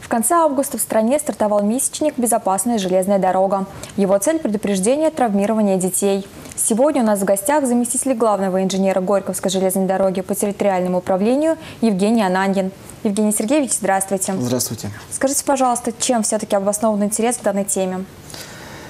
В конце августа в стране стартовал месячник «Безопасная железная дорога». Его цель – предупреждение травмирования детей. Сегодня у нас в гостях заместитель главного инженера Горьковской железной дороги по территориальному управлению Евгений Ананьин. Евгений Сергеевич, здравствуйте. Здравствуйте. Скажите, пожалуйста, чем все-таки обоснован интерес к данной теме?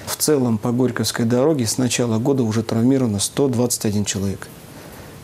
В целом по Горьковской дороге с начала года уже травмировано 121 человек.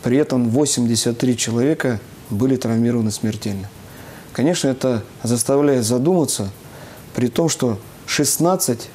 При этом 83 человека были травмированы смертельно. Конечно, это заставляет задуматься, при том, что 16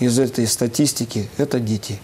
из этой статистики – это дети.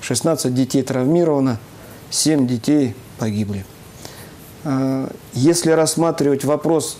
16 детей травмировано, 7 детей погибли. А, если рассматривать вопрос,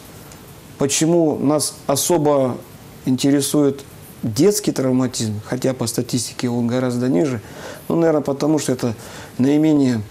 почему нас особо интересует детский травматизм, хотя по статистике он гораздо ниже, ну, наверное, потому что это наименее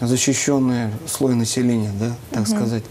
защищенный слой населения, да, так угу. сказать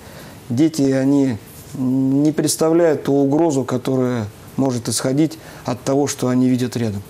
дети, они не представляют ту угрозу, которая может исходить от того, что они видят рядом.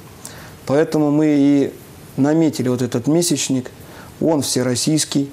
Поэтому мы и наметили вот этот месячник, он всероссийский.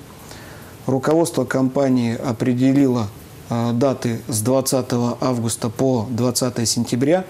Руководство компании определило э, даты с 20 августа по 20 сентября,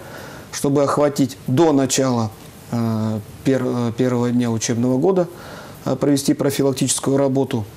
чтобы охватить до начала э, э, первого дня учебного года, э, провести профилактическую работу –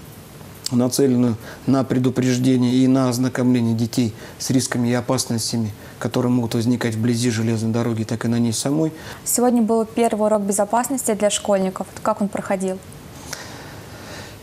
нацеленную на предупреждение и на ознакомление детей с рисками и опасностями, которые могут возникать вблизи железной дороги, так и на ней самой. Сегодня был первый урок безопасности для школьников. Как он проходил?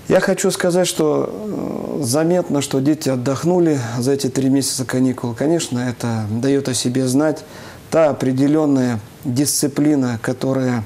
Я хочу сказать, что заметно, что дети отдохнули за эти три месяца каникул. Конечно, это дает о себе знать. Та определенная дисциплина, которая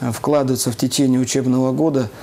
э, вкладывается в течение учебного года –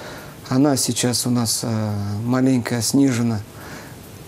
она сейчас у нас э, маленько снижена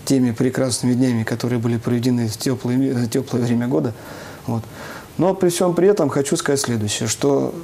теми прекрасными днями, которые были проведены в теплое, теплое время года. Вот. Но при всем при этом хочу сказать следующее, что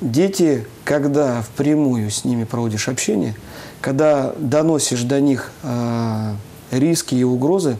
дети, когда впрямую с ними проводишь общение, когда доносишь до них э, риски и угрозы,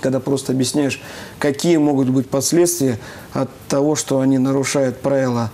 когда просто объясняешь, какие могут быть последствия от того, что они нарушают правила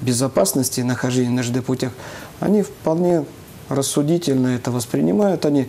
безопасности нахождения на ЖД-путях, они вполне рассудительно это воспринимают, они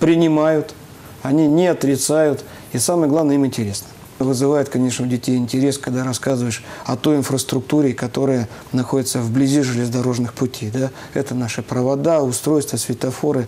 принимают, они не отрицают, и самое главное, им интересно. Вызывает, конечно, у детей интерес, когда рассказываешь о той инфраструктуре, которая находится вблизи железнодорожных путей. Да? Это наши провода, устройства, светофоры.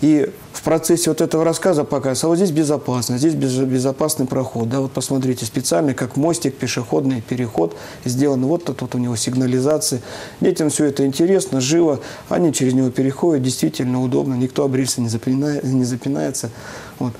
И в процессе вот этого рассказа показывается, а вот здесь безопасно, здесь безопасный проход. Да, вот посмотрите, специальный, как мостик, пешеходный переход сделан. Вот тут вот у него сигнализация. Детям все это интересно, живо. Они через него переходят, действительно удобно. Никто об рельсы не запинается. Вот.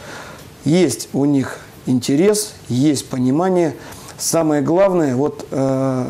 Есть у них интерес, есть понимание. Самое главное, вот э,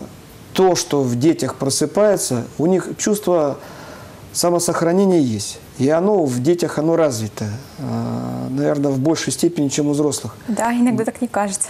то, что в детях просыпается, у них чувство самосохранения есть. И оно в детях оно развито, а, наверное, в большей степени, чем у взрослых. Да, иногда так не кажется.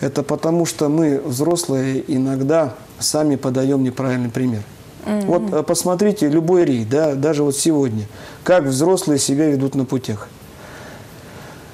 Это потому, что мы, взрослые, иногда сами подаем неправильный пример. Mm-hmm. Вот а, посмотрите, любой рейд, да, даже вот сегодня, как взрослые себя ведут на путях.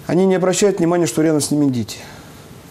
Они не обращают внимания, что рядом с ними дети –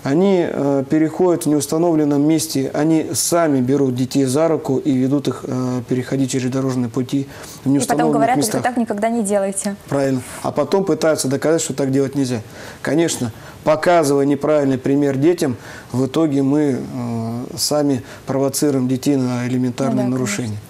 они э, переходят в неустановленном месте, они сами берут детей за руку и ведут их э, переходить через дорожные пути в неустановленных И потом говорят, местах. что так никогда не делайте. Правильно. А потом пытаются доказать, что так делать нельзя. Конечно, показывая неправильный пример детям, в итоге мы э, сами провоцируем детей на элементарные ну, да, нарушения. Конечно.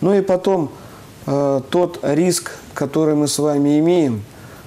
Ну и потом э, тот риск, который мы с вами имеем,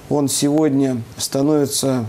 он сегодня становится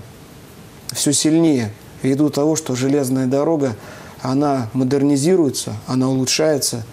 все сильнее ввиду того, что железная дорога, она модернизируется, она улучшается.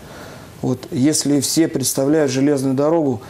Вот если все представляют железную дорогу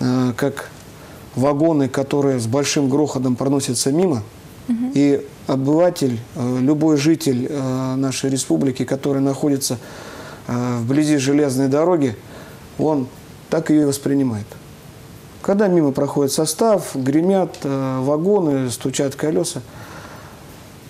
э, как вагоны, которые с большим грохотом проносятся мимо, угу. и обыватель, э, любой житель э, нашей республики, который находится э, вблизи железной дороги, он так ее и воспринимает. Когда мимо проходит состав, гремят э, вагоны, стучат колеса –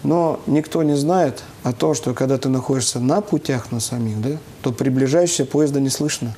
но никто не знает о том, что когда ты находишься на путях на самих, да, то приближающегося поезда не слышно.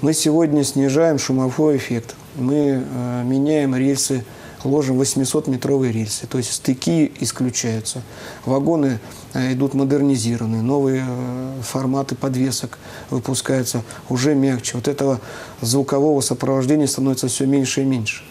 Мы сегодня снижаем шумовой эффект. Мы э, меняем рельсы ложим 800-метровые рельсы, то есть стыки исключаются. Вагоны э, идут модернизированные, новые э, форматы подвесок выпускаются уже мягче. Вот этого звукового сопровождения становится все меньше и меньше.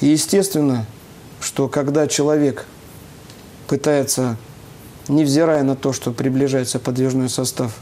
И естественно, что когда человек пытается, невзирая на то, что приближается подвижной состав,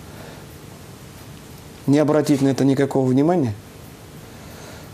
не обратить на это никакого внимания,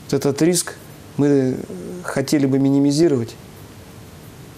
вот этот риск мы хотели бы минимизировать,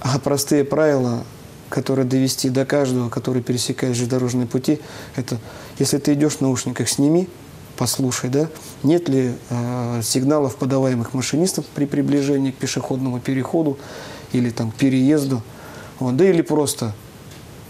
а простые правила, которые довести до каждого, который пересекает железнодорожные пути, это если ты идешь в наушниках, сними, послушай, да, нет ли э, сигналов, подаваемых машинистам при приближении к пешеходному переходу или там переезду, вот, да или просто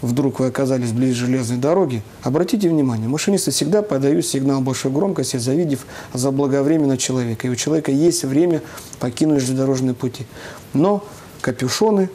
вдруг вы оказались ближе железной дороги, обратите внимание, машинисты всегда подают сигнал большой громкости, завидев заблаговременно человека. И у человека есть время покинуть железнодорожные пути. Но капюшоны,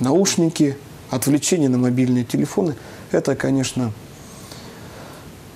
наушники, отвлечение на мобильные телефоны – это, конечно,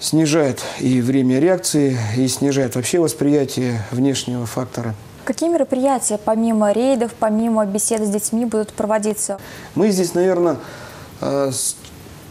снижает и время реакции, и снижает вообще восприятие внешнего фактора. Какие мероприятия, помимо рейдов, помимо бесед с детьми, будут проводиться? Мы здесь, наверное,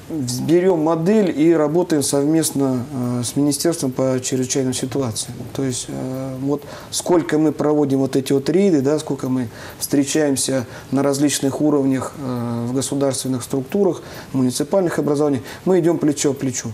берем модель и работаем совместно э, с Министерством по чрезвычайным ситуациям. То есть э, вот сколько мы проводим вот эти вот рейды, да, сколько мы встречаемся на различных уровнях в государственных структурах, муниципальных образованиях, мы идем плечо к плечу.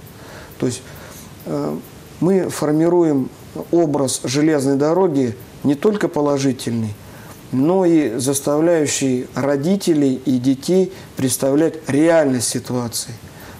То есть мы формируем образ железной дороги не только положительный, но и заставляющий родителей и детей представлять реальность ситуации.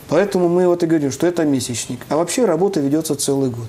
Поэтому мы вот и говорим, что это месячник. А вообще работа ведется целый год.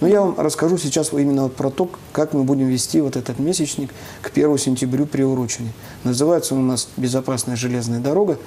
Но я вам расскажу сейчас именно про то, как мы будем вести вот этот месячник к 1 сентябрю приуроченный. Называется он у нас «Безопасная железная дорога».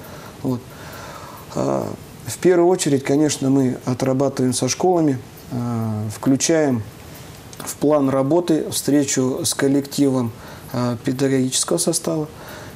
Вот. А, в первую очередь, конечно, мы отрабатываем со школами, а, включаем в план работы встречу с коллективом педагогического состава.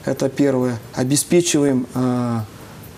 Это первое. Обеспечиваем э,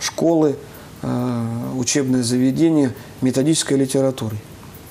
школы, э, учебные заведения методической литературой.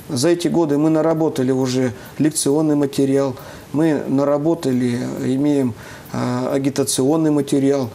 За эти годы мы наработали уже лекционный материал, мы наработали, имеем агитационный материал,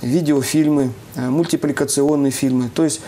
видеофильмы, мультипликационные фильмы. То есть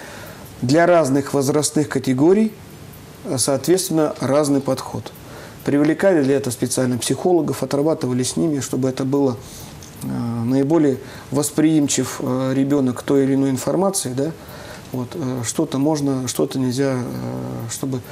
для разных возрастных категорий, соответственно, разный подход. Привлекали для этого специально психологов, отрабатывали с ними, чтобы это было э, наиболее восприимчив э, ребенок к той или иной информации, да, вот, э, что-то можно, что-то нельзя, чтобы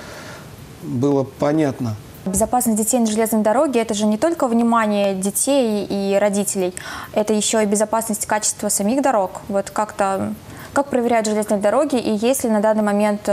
было понятно. Безопасность детей на железной дороге – это же не только внимание детей и родителей, это еще и безопасность качества самих дорог. Вот как-то, как проверяют железные дороги, и есть ли на данный момент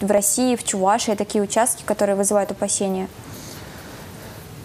в России, в Чувашии такие участки, которые вызывают опасения?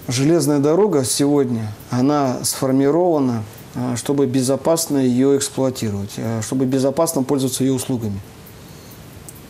Железная дорога сегодня, она сформирована, а, чтобы безопасно ее эксплуатировать, а, чтобы безопасно пользоваться ее услугами.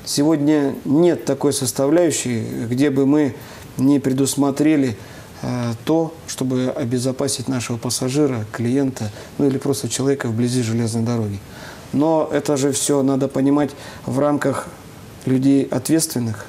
Сегодня нет такой составляющей, где бы мы не предусмотрели а, то, чтобы обезопасить нашего пассажира, клиента, ну или просто человека вблизи железной дороги. Но это же все надо понимать в рамках людей ответственных,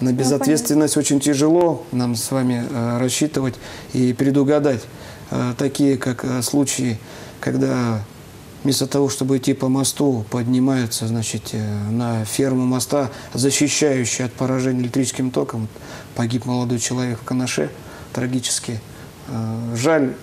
на ну, безответственность ну, очень тяжело нам с вами э, рассчитывать и предугадать э, такие, как э, случаи, когда вместо того, чтобы идти по мосту, поднимаются, значит, на ферму моста, защищающие от поражения электрическим током. Погиб молодой человек в Канаше, трагически. Жаль,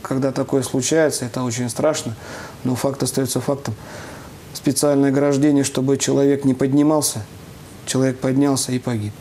когда такое случается, это очень страшно, но факт остается фактом. Специальное ограждение, чтобы человек не поднимался – человек поднялся и погиб.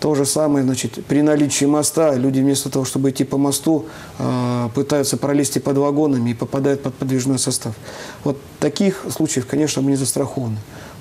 То же самое, значит, при наличии моста люди вместо того, чтобы идти по мосту, э, пытаются пролезть под вагонами и попадают под подвижной состав. Вот таких случаев, конечно, мы не застрахованы.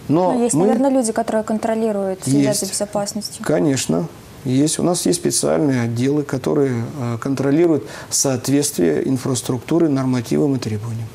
Но, Но есть, мы... наверное, люди, которые контролируют, следят за безопасностью. Конечно. Есть. У нас есть специальные отделы, которые э, контролируют соответствие инфраструктуры нормативам и требованиям.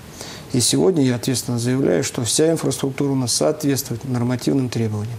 И сегодня я ответственно заявляю, что вся инфраструктура у нас соответствует нормативным требованиям.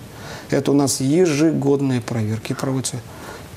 Это у нас ежегодные проверки проводятся.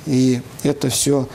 И это все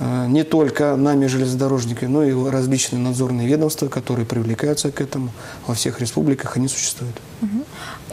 э, не только нами, железнодорожники, но и различные надзорные ведомства, которые привлекаются к этому. Во всех республиках они существуют.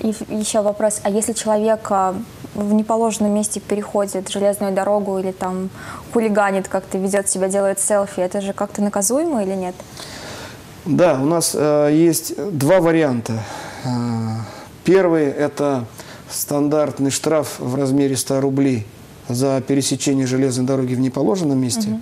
И еще вопрос. А если человек э, в неположенном месте переходит железную дорогу или там хулиганит, как-то ведет себя, делает селфи, это же как-то наказуемо или нет? Да, у нас э, есть два варианта. Э, первый – это стандартный штраф в размере 100 рублей за пересечение железной дороги в неположенном месте. Угу.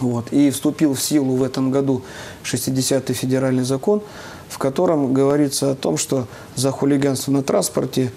Вот. И вступил в силу в этом году 60-й федеральный закон, в котором говорится о том, что за хулиганство на транспорте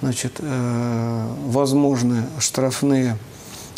значит, э, возможны штрафные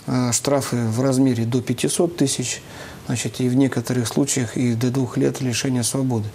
э, штрафы в размере до 500 тысяч, значит, и в некоторых случаях и до двух лет лишения свободы.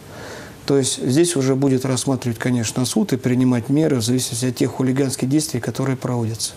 То есть здесь уже будет рассматривать, конечно, суд и принимать меры в зависимости от тех хулиганских действий, которые проводятся.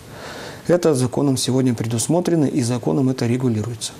Это законом сегодня предусмотрено, и законом это регулируется.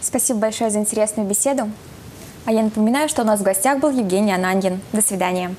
Спасибо большое за интересную беседу. А я напоминаю, что у нас в гостях был Евгений Анандин. До свидания.